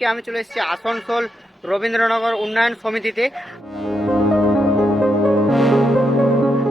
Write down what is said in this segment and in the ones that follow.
আজকে আমি চলে এসেছি আসানসোল রবীন্দ্রনগর উন্নয়ন সমিতিতে।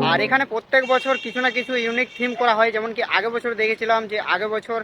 আর এখানে প্রত্যেক বছর কিছু না কিছু ইউনিক থিম করা হয়, যেমন কি আগে বছর দেখেছিলাম যে আগে বছর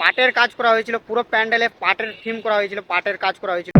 পাটের কাজ করা হয়েছিল, পুরো প্যান্ডেলে পাটের থিম করা হয়েছিল, পাটের কাজ করা হয়েছিল।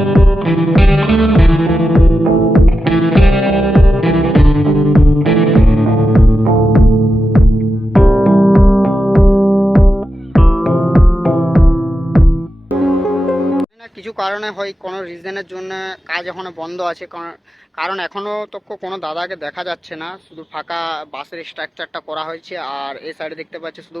কিছু কারণে হয়, কোনো রিজনের জন্য কাজ এখনও বন্ধ আছে, কারণ- কারণ এখনও তো কোনো দাদাকে দেখা যাচ্ছে না, শুধু ফাঁকা বাসের স্ট্রাকচারটা করা হয়েছে, আর এই সাইডে দেখতে পাচ্ছি শুধু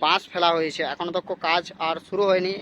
বাঁশ ফেলা হয়েছে, এখনও তো কাজ আর শুরু হয়নি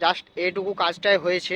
জাস্ট এইটুকু কাজটাই হয়েছে।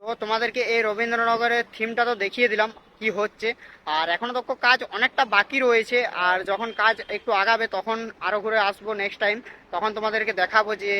তো তোমাদেরকে এই রবীন্দ্রনগরের থিমটা তো দেখিয়ে দিলাম, কি হচ্ছে, আর এখনও তো কাজ অনেকটা বাকি রয়েছে, আর যখন কাজ একটু আগাবে, তখন আরও ঘুরে আসব নেক্সট টাইম তখন তোমাদেরকে দেখাবো যে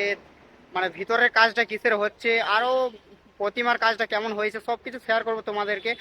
মানে ভিতরের কাজটা কিসের হচ্ছে আরও প্রতিমার কাজটা কেমন হয়েছে সব কিছু শেয়ার করব তোমাদেরকে।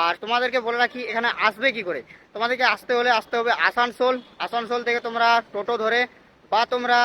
আর তোমাদেরকে বলে রাখি, এখানে আসবে কি করে? তোমাদেরকে আসতে হলে আসতে হবে আসানসোল। আসানসোল থেকে তোমরা টোটো ধরে বা তোমরা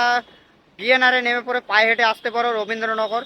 বিএনআরে নেমে পড়ে পায়ে হেঁটে আসতে পারো রবীন্দ্রনগর।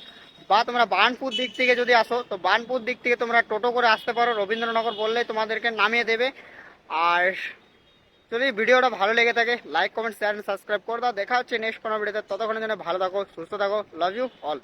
বা তোমরা বার্নপুর দিক থেকে যদি আসো, তো বার্নপুর দিক থেকে তোমরা টোটো করে আসতে পারো রবীন্দ্রনগর বললে তোমাদেরকে নামিয়ে দেবে। আর যদি ভিডিওটা ভালো লেগে থাকে লাইক কমেন্ট শেয়ার সাবস্ক্রাইব করে দাও। দেখা হচ্ছে নেক্সট কোনো ভিডিওতে। ততক্ষণের জন্য ভালো থাকো, সুস্থ থাকো লাভ ইউ অল